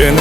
цього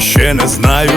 ще не знаю.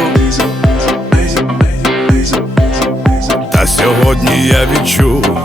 Та сьогодні я відчув,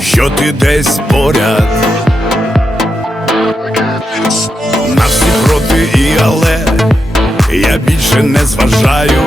що ти десь поряд. На всі проти і але я більше не зважаю.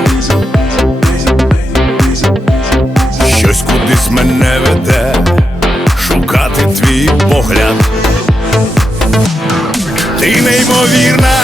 Щось кудись мене веде, шукати твій погляд. Ти неймовірна,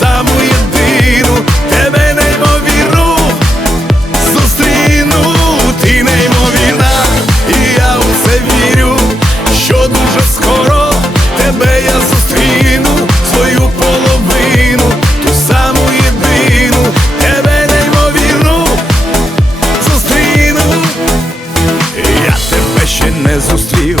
зустрів,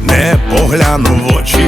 не погляну в очі,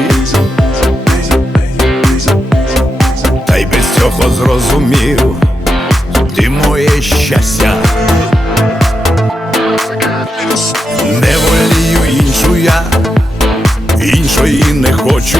та й без цього зрозумів, ти моє щастя, не волію іншу я, іншої не хочу.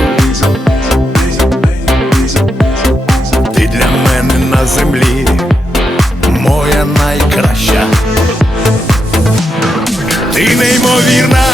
Неймовірна,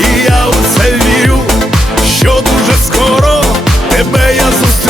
і я у це вірю, що дуже скоро тебе я зустріну,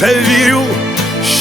це вірю,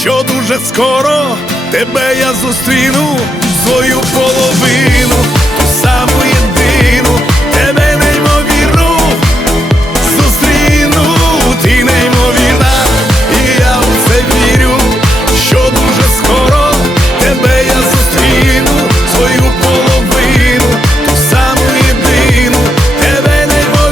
що дуже скоро тебе я зустріну, свою половину,